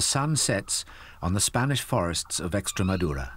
the sun sets on the Spanish forests of Extremadura.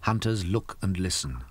Hunters look and listen.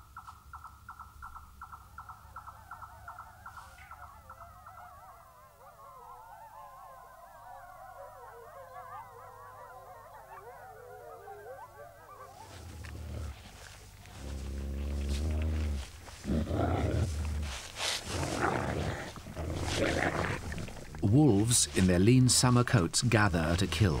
Wolves in their lean summer coats gather at a kill.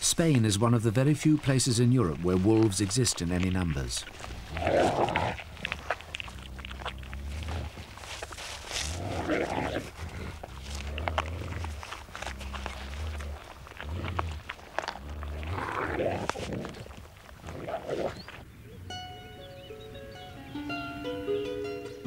Spain is one of the very few places in Europe where wolves exist in any numbers.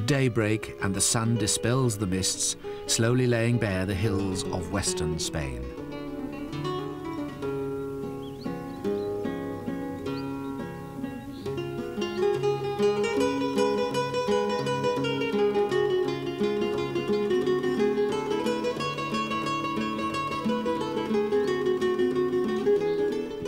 Daybreak and the sun dispels the mists, slowly laying bare the hills of western Spain.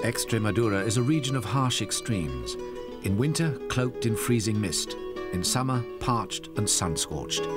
Extremadura is a region of harsh extremes. In winter, cloaked in freezing mist. In summer, parched and sun-scorched.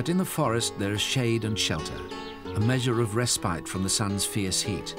But in the forest there is shade and shelter, a measure of respite from the sun's fierce heat.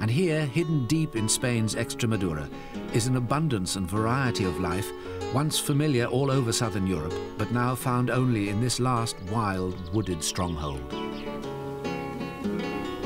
And here, hidden deep in Spain's Extremadura, is an abundance and variety of life once familiar all over southern Europe, but now found only in this last wild, wooded stronghold.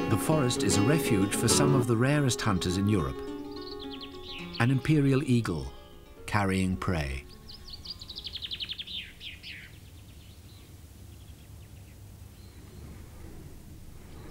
The forest is a refuge for some of the rarest hunters in Europe. An imperial eagle carrying prey.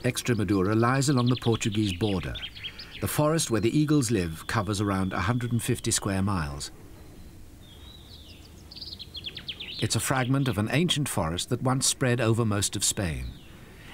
Extremadura lies along the Portuguese border. The forest where the eagles live covers around 150 square miles. It's a fragment of an ancient forest that once spread over most of Spain.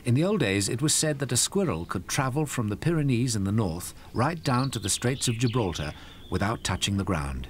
In the old days, it was said that a squirrel could travel from the Pyrenees in the north right down to the Straits of Gibraltar without touching the ground.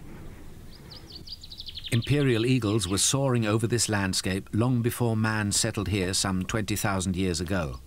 Imperial eagles were soaring over this landscape long before man settled here some 20,000 years ago.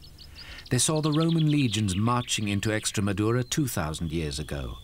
They saw the Roman legions marching into Extremadura 2,000 years ago.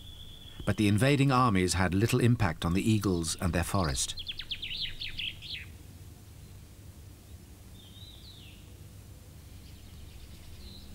But the invading armies had little impact on the eagles and their forest.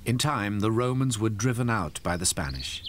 In time, the Romans were driven out by the Spanish.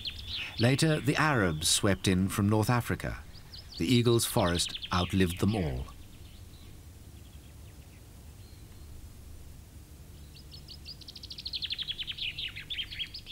Later, the Arabs swept in from North Africa. The eagle's forest outlived them all.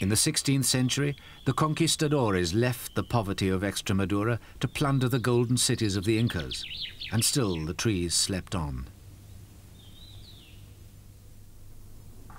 In the 16th century, the conquistadores left the poverty of Extremadura to plunder the golden cities of the Incas, and still the trees slept on.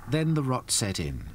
Then the rot set in.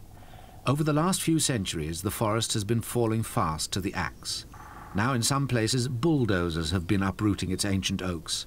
Over the last few centuries, the forest has been falling fast to the axe. Now in some places, bulldozers have been uprooting its ancient oaks.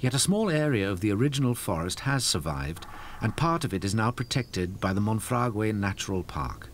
Yet a small area of the original forest has survived, and part of it is now protected by the Monfragüe Natural Park.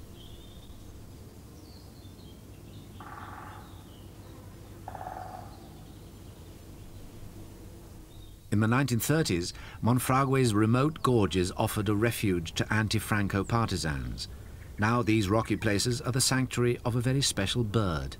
In the 1930s, Monfragüe's remote gorges offered a refuge to anti-Franco partisans. Now these rocky places are the sanctuary of a very special bird.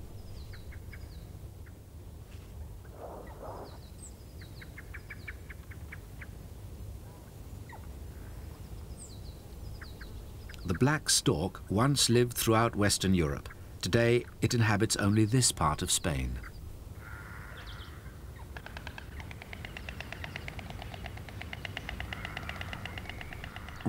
The black stork once lived throughout Western Europe. Today, it inhabits only this part of Spain.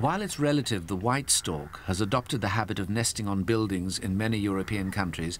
While its relative, the white stork, has adopted the habit of nesting on buildings in many European countries,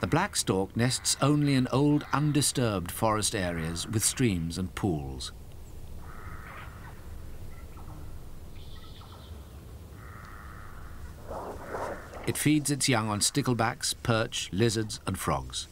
the black stork nests only in old, undisturbed forest areas with streams and pools. It feeds its young on sticklebacks, perch, lizards and frogs.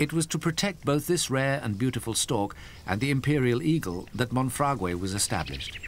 It was to protect both this rare and beautiful stork and the imperial eagle that Monfragüe was established.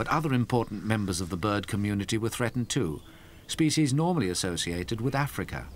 But other important members of the bird community were threatened too, species normally associated with Africa.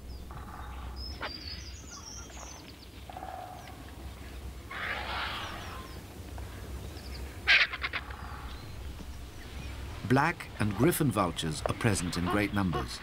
Black and griffon vultures are present in great numbers.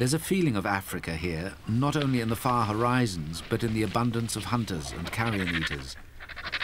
There's a feeling of Africa here, not only in the far horizons, but in the abundance of hunters and carrion eaters.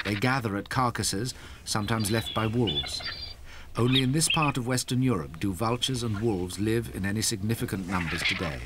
They gather at carcasses, sometimes left by wolves. Only in this part of Western Europe do vultures and wolves live in any significant numbers today.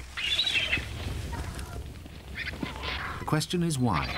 The question is why?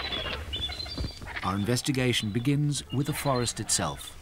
Our investigation begins with the forest itself.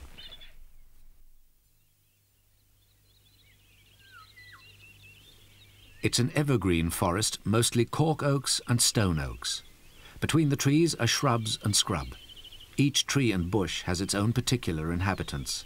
It's an evergreen forest, mostly cork oaks and stone oaks. Between the trees are shrubs and scrub. Each tree and bush has its own particular inhabitants.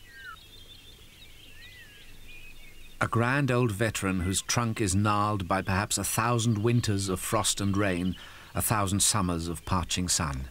A grand old veteran whose trunk is gnarled by perhaps a thousand winters of frost and rain, a thousand summers of parching sun.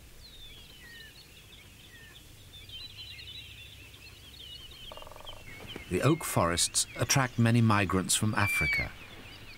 The oak forests attract many migrants from Africa.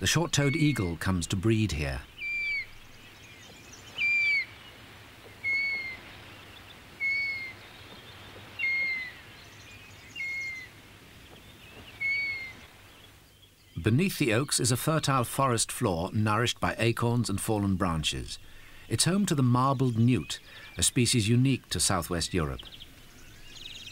The short-toed eagle comes to breed here. Beneath the oaks is a fertile forest floor nourished by acorns and fallen branches. It's home to the marbled newt, a species unique to southwest Europe.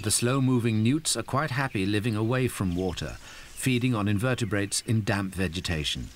The slow-moving newts are quite happy living away from water, feeding on invertebrates in damp vegetation.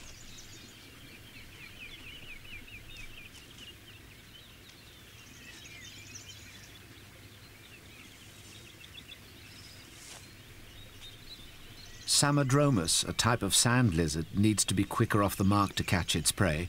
Psammodromus, a type of sand lizard, needs to be quicker off the mark to catch its prey,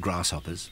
grasshoppers.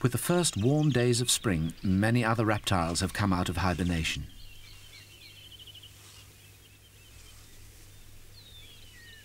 With the first warm days of spring, many other reptiles have come out of hibernation.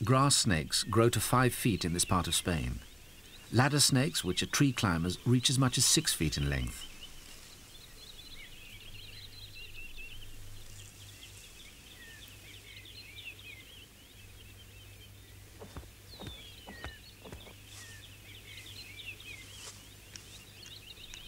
Grass snakes grow to five feet in this part of Spain. Ladder snakes, which are tree climbers, reach as much as six feet in length.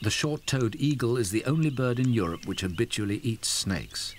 The short-toed eagle is the only bird in Europe which habitually eats snakes.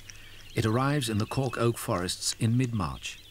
It arrives in the cork oak forests in mid-March.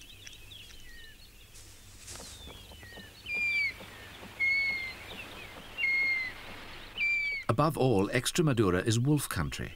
Above all, Extremadura is wolf country.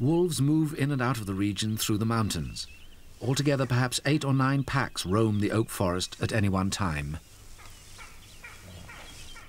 Wolves move in and out of the region through the mountains. Altogether, perhaps eight or nine packs roam the oak forest at any one time.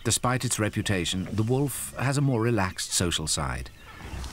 Despite its reputation, the wolf has a more relaxed social side.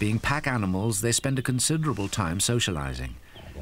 Being pack animals, they spend a considerable time socializing.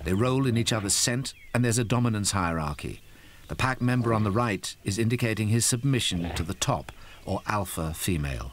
They roll in each other's scent, and there's a dominance hierarchy. The pack member on the right is indicating his submission to the top, or alpha female.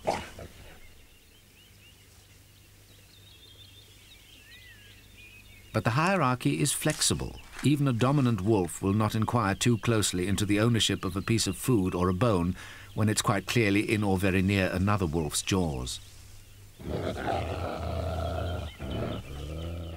But the hierarchy is flexible. Even a dominant wolf will not inquire too closely into the ownership of a piece of food or a bone when it's quite clearly in or very near another wolf's jaws.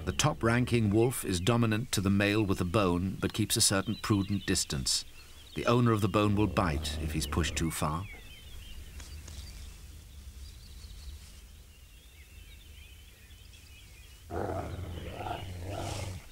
The top-ranking wolf is dominant to the male with the bone, but keeps a certain prudent distance. The owner of the bone will bite if he's pushed too far.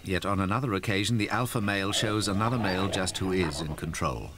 Yet on another occasion, the alpha male shows another male just who is in control.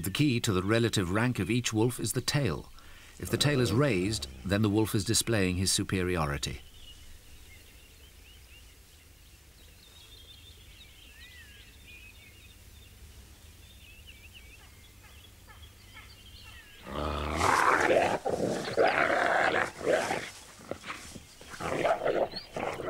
The key to the relative rank of each wolf is the tail. If the tail is raised, then the wolf is displaying his superiority.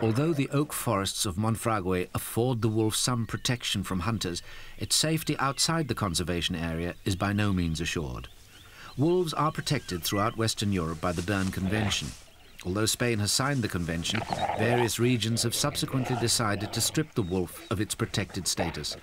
Although the oak forests of Monfragüe afford the wolf some protection from hunters, its safety outside the conservation area is by no means assured. Wolves are protected throughout Western Europe by the Berne Convention. Although Spain has signed the convention, various regions have subsequently decided to strip the wolf of its protected status.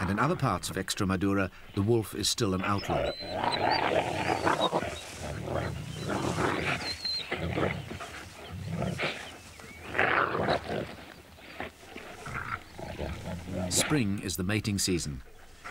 And in other parts of Extremadura, the wolf is still an outlaw. Spring is the mating season.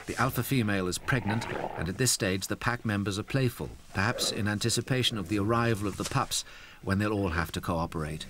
The alpha female is pregnant, and at this stage the pack members are playful, perhaps in anticipation of the arrival of the pups when they'll all have to cooperate.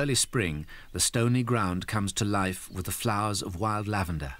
Early spring, the stony ground comes to life with the flowers of wild lavender.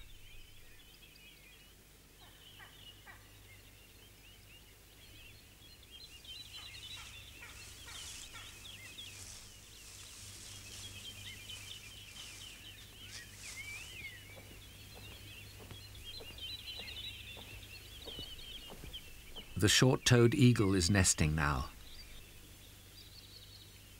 The short-toed eagle is nesting now.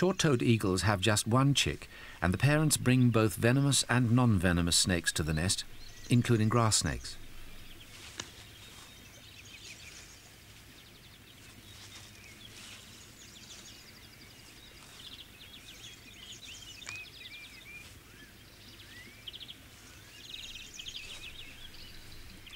Short-toed eagles have just one chick, and the parents bring both venomous and non-venomous snakes to the nest, including grass snakes.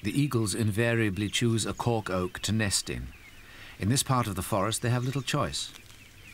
The eagles invariably choose a cork oak to nest in. In this part of the forest they have little choice.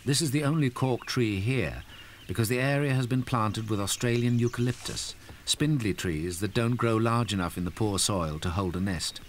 This is the only cork tree here because the area has been planted with Australian eucalyptus, spindly trees that don't grow large enough in the poor soil to hold a nest.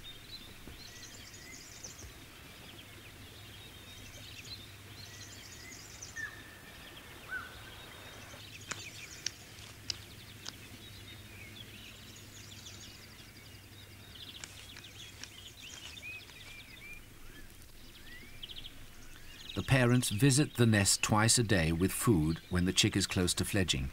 The parents visit the nest twice a day with food when the chick is close to fledging.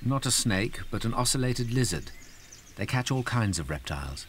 Not a snake, but an ocellated lizard. They catch all kinds of reptiles.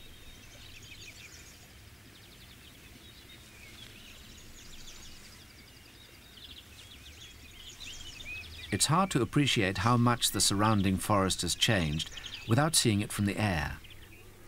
It's hard to appreciate how much the surrounding forest has changed without seeing it from the air.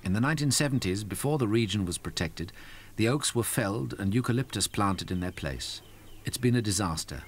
In the 1970s, before the region was protected, the oaks were felled and eucalyptus planted in their place. It's been a disaster.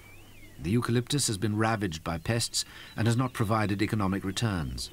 The eucalyptus has been ravaged by pests and has not provided economic returns.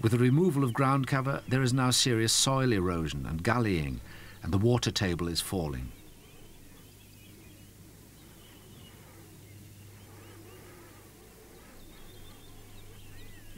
With the removal of ground cover, there is now serious soil erosion and gullying, and the water table is falling.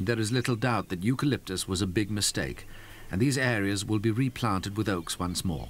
There is little doubt that eucalyptus was a big mistake, and these areas will be replanted with oaks once more.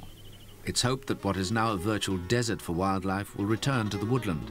It's hoped that what is now a virtual desert for wildlife will return to the woodland.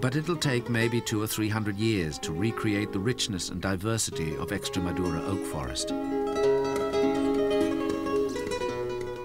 But it'll take maybe two or three hundred years to recreate the richness and diversity of Extremadura oak forest.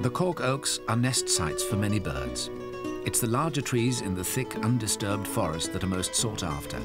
The cork oaks are nest sites for many birds. It's the larger trees in the thick, undisturbed forest that are most sought after,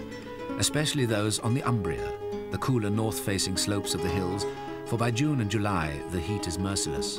especially those on the Umbria, the cooler north-facing slopes of the hills, for by June and July the heat is merciless.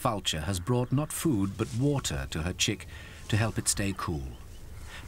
Vulture has brought not food but water to her chick to help it stay cool.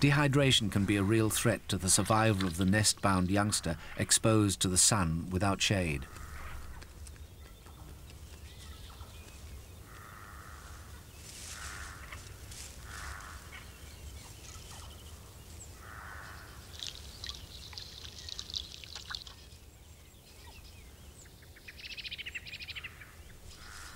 Dehydration can be a real threat to the survival of the nest-bound youngster exposed to the sun without shade.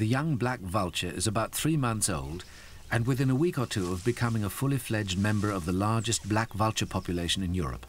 The young black vulture is about three months old and within a week or two of becoming a fully fledged member of the largest black vulture population in Europe.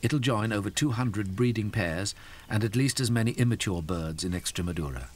It'll join over 200 breeding pairs and at least as many immature birds in Extremadura.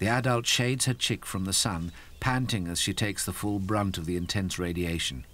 The adult shades her chick from the sun, panting as she takes the full brunt of the intense radiation.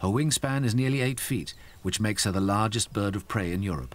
Her wingspan is nearly eight feet, which makes her the largest bird of prey in Europe.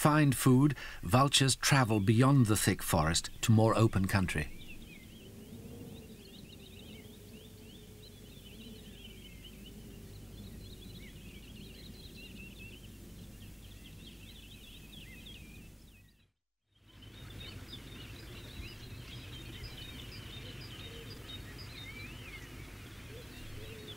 Find food, vultures travel beyond the thick forest to more open country.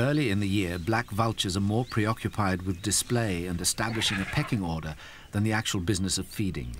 Early in the year, black vultures are more preoccupied with display and establishing a pecking order than the actual business of feeding.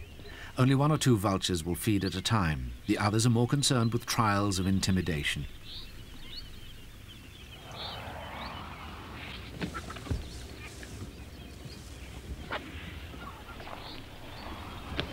Only one or two vultures will feed at a time. The others are more concerned with trials of intimidation.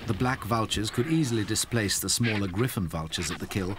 The black vultures could easily displace the smaller griffon vultures at the kill,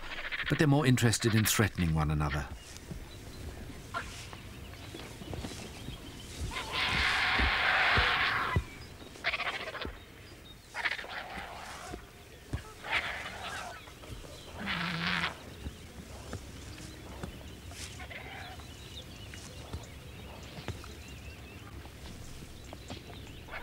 but they're more interested in threatening one another.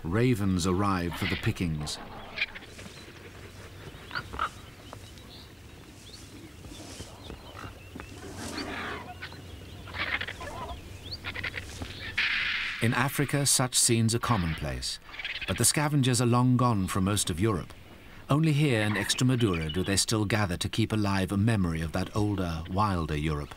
Ravens arrive for the pickings. In Africa, such scenes are commonplace, but the scavengers are long gone from most of Europe. Only here in Extremadura do they still gather to keep alive a memory of that older, wilder Europe.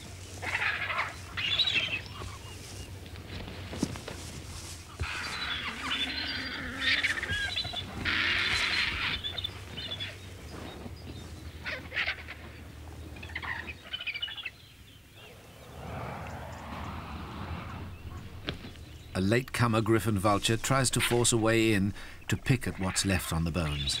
A latecomer griffon vulture tries to force a way in to pick at what's left on the bones.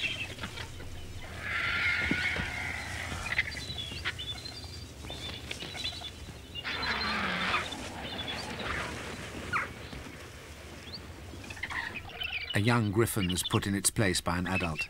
A young griffon is put in its place by an adult.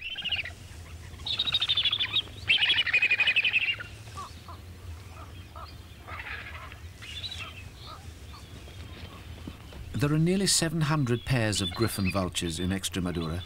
There are nearly 700 pairs of griffon vultures in Extremadura,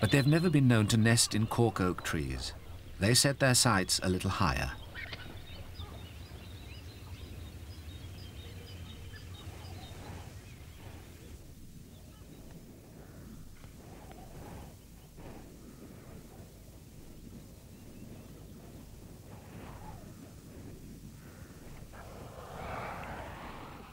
but they've never been known to nest in cork oak trees. They set their sights a little higher.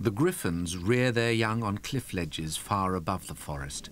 The griffons rear their young on cliff ledges far above the forest.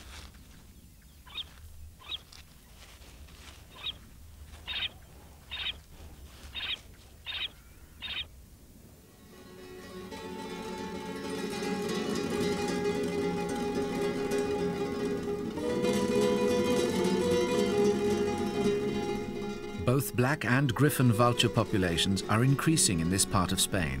Both black and griffon vulture populations are increasing in this part of Spain.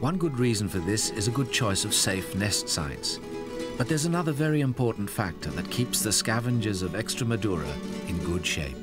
One good reason for this is a good choice of safe nest sites. But there's another very important factor that keeps the scavengers of Extremadura in good shape.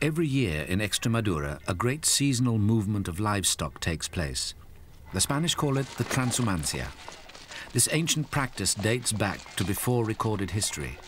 Every year in Extremadura, a great seasonal movement of livestock takes place. The Spanish call it the transhumancia. This ancient practice dates back to before recorded history.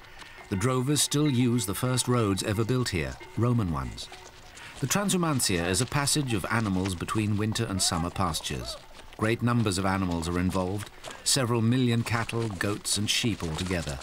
The drovers still use the first roads ever built here, Roman ones. The transhumancia is a passage of animals between winter and summer pastures. Great numbers of animals are involved, several million cattle, goats and sheep altogether,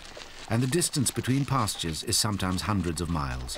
and the distance between pastures is sometimes hundreds of miles.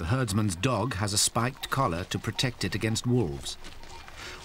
The herdsman's dog has a spiked collar to protect it against wolves.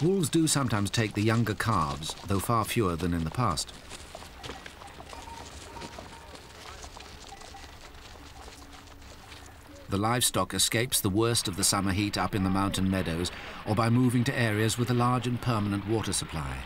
Wolves do sometimes take the younger calves, though far fewer than in the past. The livestock escapes the worst of the summer heat up in the mountain meadows or by moving to areas with a large and permanent water supply.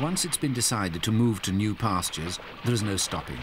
Once it's been decided to move to new pastures, there is no stopping.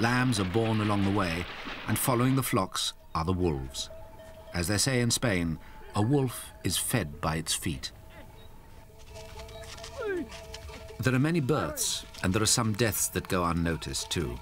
Lambs are born along the way, and following the flocks are the wolves. As they say in Spain, a wolf is fed by its feet. There are many births, and there are some deaths that go unnoticed too.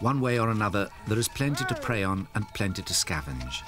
One way or another, there is plenty to prey on and plenty to scavenge.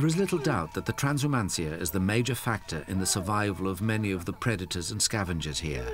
There is little doubt that the transhumancia is the major factor in the survival of many of the predators and scavengers here.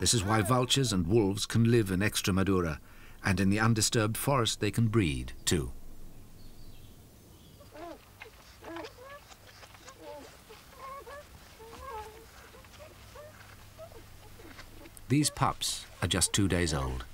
This is why vultures and wolves can live in Extremadura, and in the undisturbed forest they can breed too. These pups are just two days old.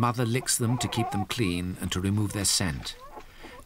Mother licks them to keep them clean and to remove their scent.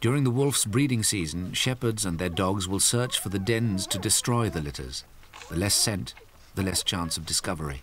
During the wolf's breeding season, shepherds and their dogs will search for the dens to destroy the litters. The less scent, the less chance of discovery.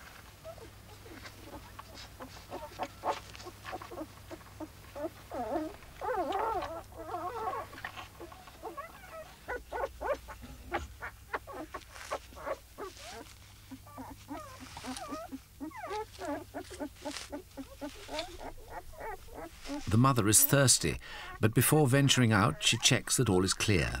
The mother is thirsty, but before venturing out, she checks that all is clear.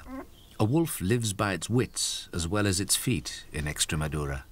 A wolf lives by its wits as well as its feet in Extremadura.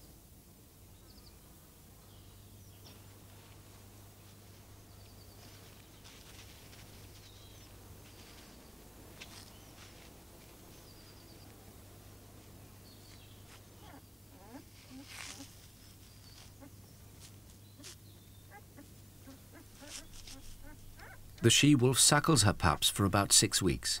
The she-wolf suckles her pups for about six weeks.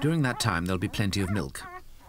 During that time, there'll be plenty of milk.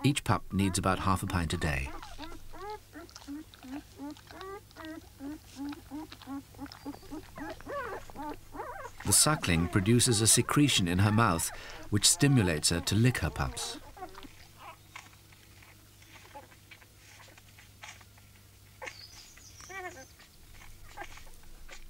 Each pup needs about half a pint a day. The suckling produces a secretion in her mouth which stimulates her to lick her pups.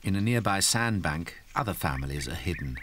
In a nearby sandbank, other families are hidden.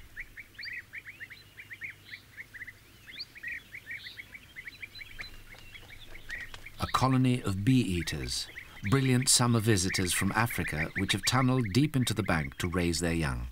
A colony of bee-eaters, brilliant summer visitors from Africa which have tunneled deep into the bank to raise their young.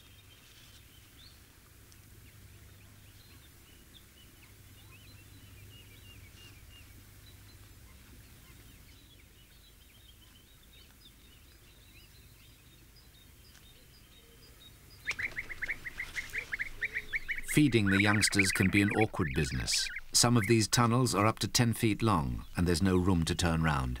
Feeding the youngsters can be an awkward business. Some of these tunnels are up to 10 feet long and there's no room to turn round.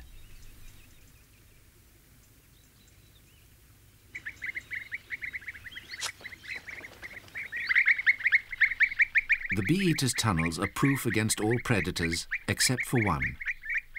The bee-eater's tunnels are proof against all predators except for one.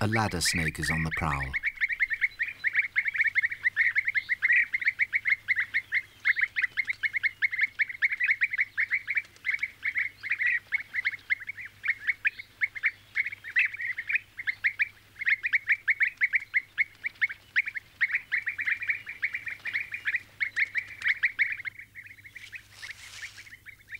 A ladder snake is on the prowl.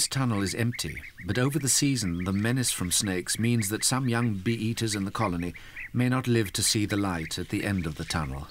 This tunnel is empty, but over the season the menace from snakes means that some young bee-eaters in the colony may not live to see the light at the end of the tunnel.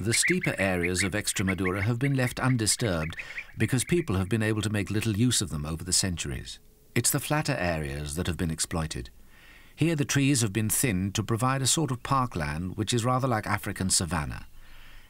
The steeper areas of Extremadura have been left undisturbed because people have been able to make little use of them over the centuries. It's the flatter areas that have been exploited. Here the trees have been thinned to provide a sort of parkland which is rather like African savanna.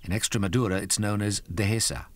In Extremadura it's known as dehesa.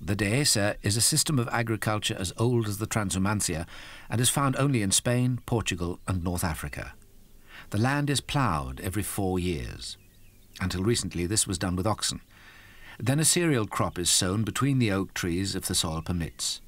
The dehesa is a system of agriculture as old as the Transhumancia and is found only in Spain, Portugal and North Africa. The land is ploughed every four years. Until recently this was done with oxen. Then a cereal crop is sown between the oak trees if the soil permits.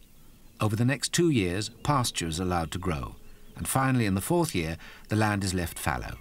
Over the next two years, pasture is allowed to grow, and finally in the fourth year, the land is left fallow.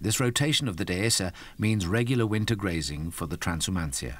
This rotation of the dehesa means regular winter grazing for the transhumancia.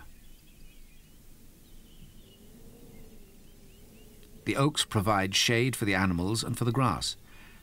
The oaks provide shade for the animals and for the grass.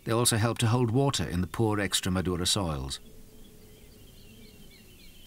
They also help to hold water in the poor Extremadura soils.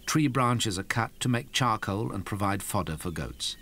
Tree branches are cut to make charcoal and provide fodder for goats.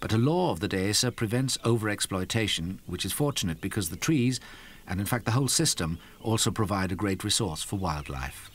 But a law of the Dehesa prevents overexploitation, which is fortunate because the trees, and in fact the whole system, also provide a great resource for wildlife.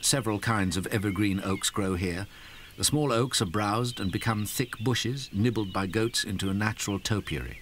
Several kinds of evergreen oaks grow here. The small oaks are browsed and become thick bushes, nibbled by goats into a natural topiary.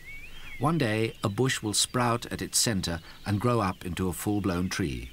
One day, a bush will sprout at its centre and grow up into a full-blown tree.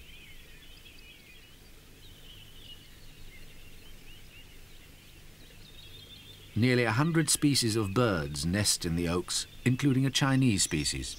Nearly a hundred species of birds nest in the oaks, including a Chinese species.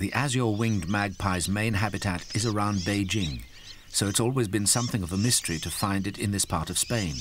The azure-winged magpie's main habitat is around Beijing, so it's always been something of a mystery to find it in this part of Spain.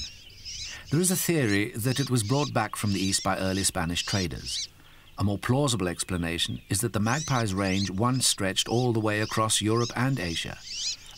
There is a theory that it was brought back from the east by early Spanish traders. A more plausible explanation is that the magpie's range once stretched all the way across Europe and Asia,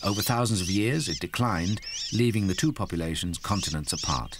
over thousands of years, it declined, leaving the two populations continents apart.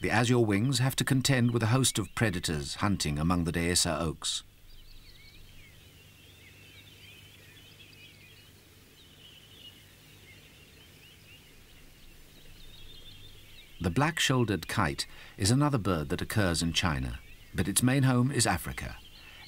The azure wings have to contend with a host of predators hunting among the Dehesa oaks. The black-shouldered kite is another bird that occurs in China, but its main home is Africa.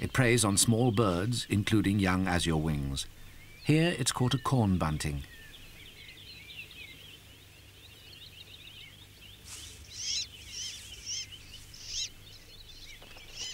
It preys on small birds, including young azure wings. Here it's caught a corn bunting.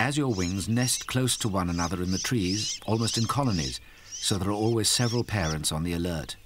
Azure wings nest close to one another in the trees, almost in colonies, so there are always several parents on the alert.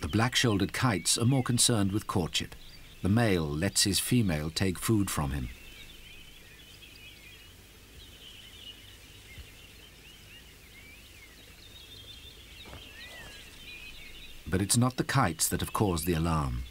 The black-shouldered kites are more concerned with courtship. The male lets his female take food from him. But it's not the kites that have caused the alarm.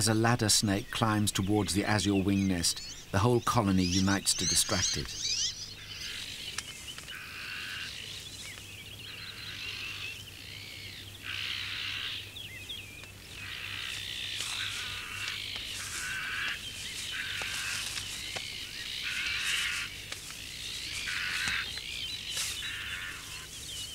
As a ladder snake climbs towards the azure wing nest, the whole colony unites to distract it.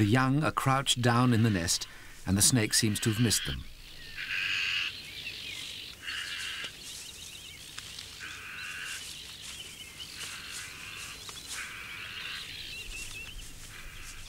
The young are crouched down in the nest, and the snake seems to have missed them.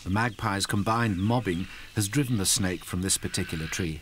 The magpie's combined mobbing has driven the snake from this particular tree.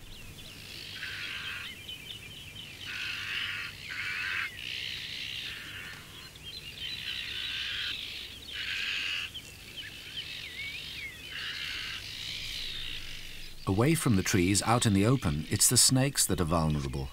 Away from the trees, out in the open, it's the snakes that are vulnerable.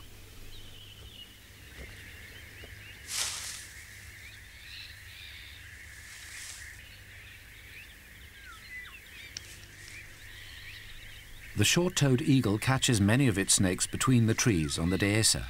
The short-toed eagle catches many of its snakes between the trees on the dehesa.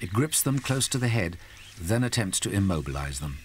It grips them close to the head, then attempts to immobilize them.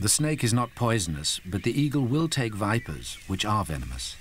The snake is not poisonous, but the eagle will take vipers, which are venomous.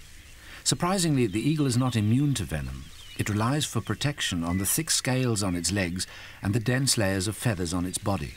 Surprisingly, the eagle is not immune to venom. It relies for protection on the thick scales on its legs and the dense layers of feathers on its body.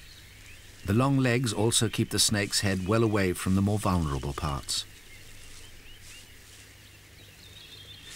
The long legs also keep the snake's head well away from the more vulnerable parts.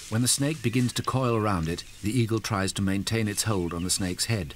When the snake begins to coil around it, the eagle tries to maintain its hold on the snake's head.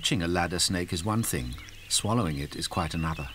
Catching a ladder snake is one thing, swallowing it is quite another.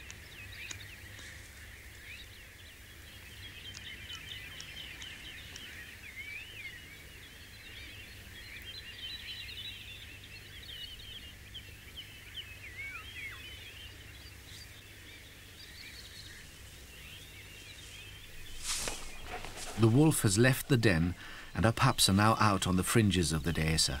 The wolf has left the den and her pups are now out on the fringes of the dehesa.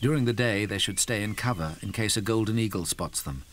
During the day they should stay in cover in case a golden eagle spots them.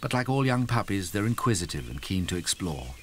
But like all young puppies, they're inquisitive and keen to explore.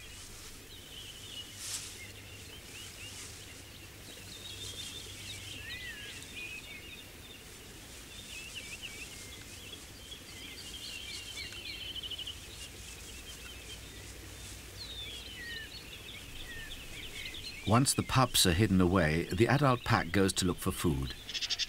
Once the pups are hidden away, the adult pack goes to look for food.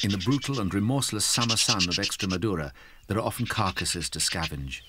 In the brutal and remorseless summer sun of Extremadura, there are often carcasses to scavenge.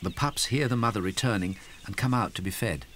The pups hear the mother returning and come out to be fed.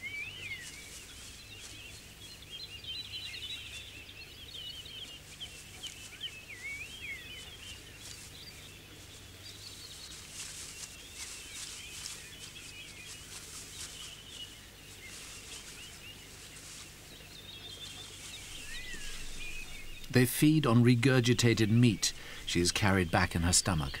They feed on regurgitated meat she has carried back in her stomach.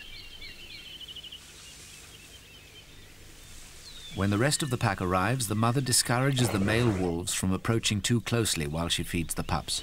When the rest of the pack arrives, the mother discourages the male wolves from approaching too closely while she feeds the pups.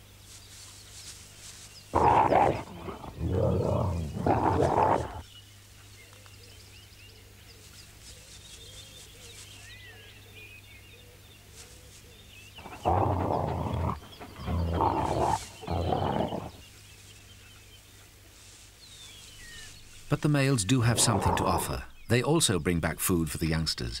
But the males do have something to offer. They also bring back food for the youngsters.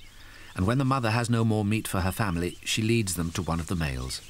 And when the mother has no more meat for her family, she leads them to one of the males.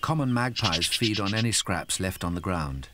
Common magpies feed on any scraps left on the ground.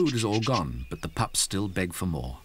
Food is all gone, but the pups still beg for more.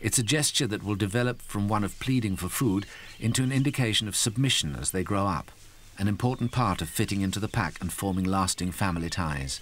It's a gesture that will develop from one of pleading for food into an indication of submission as they grow up, an important part of fitting into the pack and forming lasting family ties.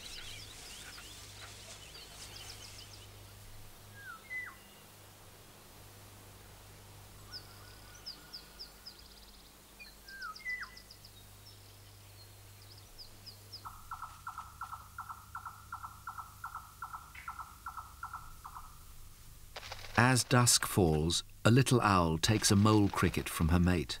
As dusk falls, a little owl takes a mole cricket from her mate.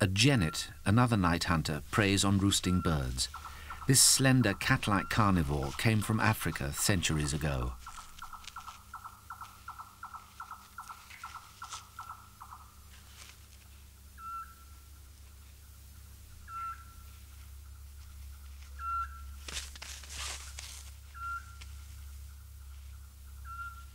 A genet, another night hunter, preys on roosting birds. This slender cat-like carnivore came from Africa centuries ago.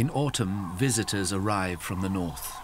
In autumn, visitors arrive from the north.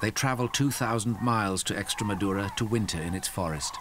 They travel 2,000 miles to Extremadura to winter in its forest.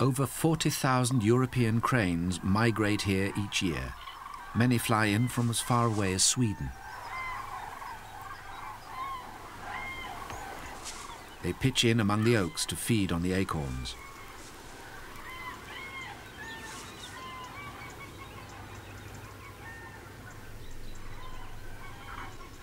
Over 40,000 European cranes migrate here each year. Many fly in from as far away as Sweden. They pitch in among the oaks to feed on the acorns.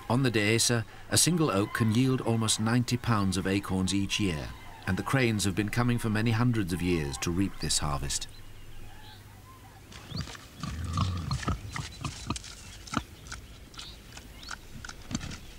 On the Dehesa, a single oak can yield almost 90 pounds of acorns each year, and the cranes have been coming for many hundreds of years to reap this harvest.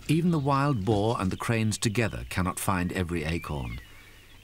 Even the wild boar and the cranes together cannot find every acorn.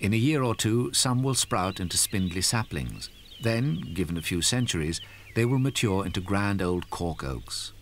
In a year or two, some will sprout into spindly saplings. Then, given a few centuries, they will mature into grand old cork oaks.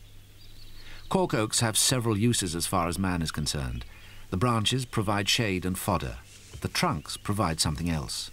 Cork oaks have several uses as far as man is concerned. The branches provide shade and fodder. The trunks provide something else.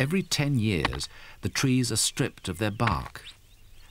Every 10 years, the trees are stripped of their bark.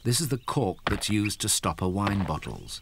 This is the cork that's used to stopper wine bottles.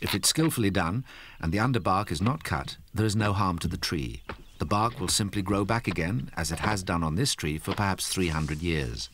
If it's skillfully done and the underbark is not cut, there is no harm to the tree. The bark will simply grow back again, as it has done on this tree for perhaps 300 years.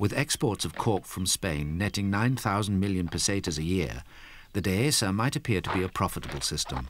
With exports of cork from Spain netting 9,000 million pesetas a year, the Dehesa might appear to be a profitable system.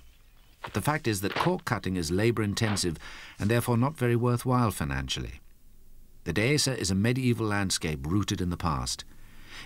But the fact is that cork cutting is labour intensive and therefore not very worthwhile financially. The Dehesa is a medieval landscape rooted in the past.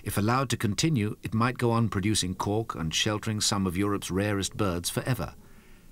If allowed to continue, it might go on producing cork and sheltering some of Europe's rarest birds forever.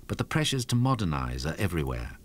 But the pressures to modernise are everywhere.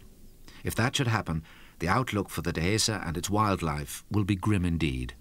If that should happen, the outlook for the Dehesa and its wildlife will be grim indeed.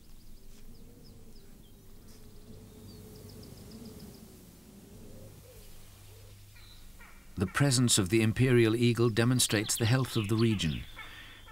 The presence of the imperial eagle demonstrates the health of the region.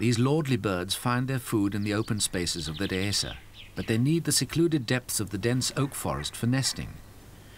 These lordly birds find their food in the open spaces of the Dehesa, but they need the secluded depths of the dense oak forest for nesting.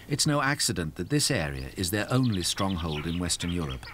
It's no accident that this area is their only stronghold in Western Europe.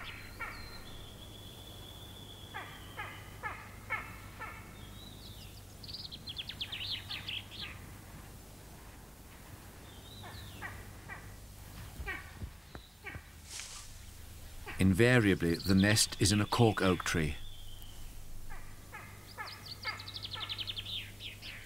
Invariably, the nest is in a cork oak tree.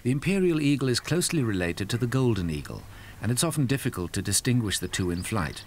The imperial eagle is closely related to the golden eagle, and it's often difficult to distinguish the two in flight.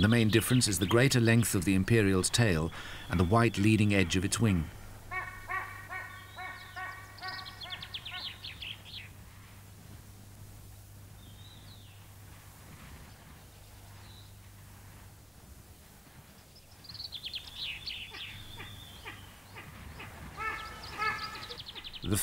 The main difference is the greater length of the imperial's tail and the white leading edge of its wing.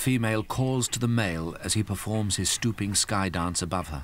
Female calls to the male as he performs his stooping sky dance above her.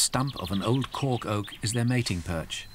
Stump of an old cork oak is their mating perch.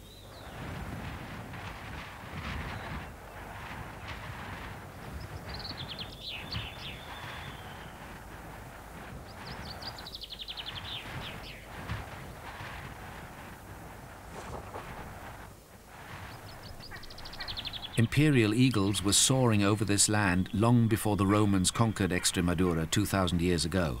Imperial eagles were soaring over this land long before the Romans conquered Extremadura 2,000 years ago.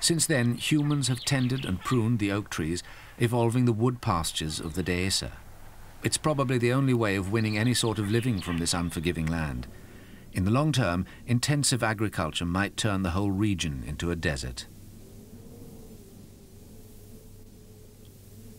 Since then, humans have tended and pruned the oak trees, evolving the wood pastures of the Dehesa. It's probably the only way of winning any sort of living from this unforgiving land. In the long term, intensive agriculture might turn the whole region into a desert.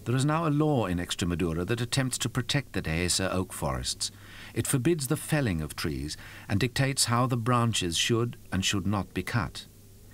There is now a law in Extremadura that attempts to protect the Dehesa oak forests. It forbids the felling of trees and dictates how the branches should and should not be cut.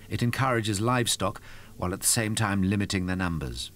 It encourages livestock while at the same time limiting their numbers.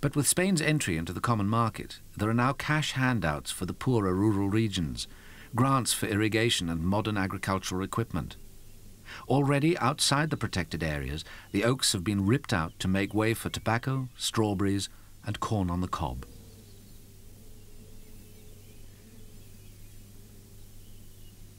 But with Spain's entry into the common market, there are now cash handouts for the poorer rural regions, grants for irrigation and modern agricultural equipment. Already outside the protected areas, the oaks have been ripped out to make way for tobacco, strawberries and corn on the cob.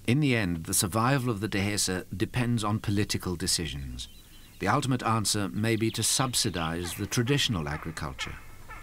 In the end, the survival of the Dehesa depends on political decisions. The ultimate answer may be to subsidize the traditional agriculture.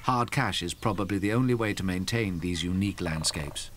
Hard cash is probably the only way to maintain these unique landscapes.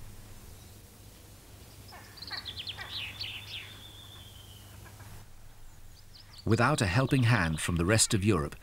Without a helping hand from the rest of Europe,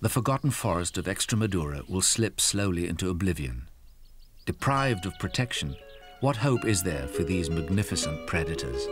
the forgotten forest of Extremadura will slip slowly into oblivion. Deprived of protection, what hope is there for these magnificent predators?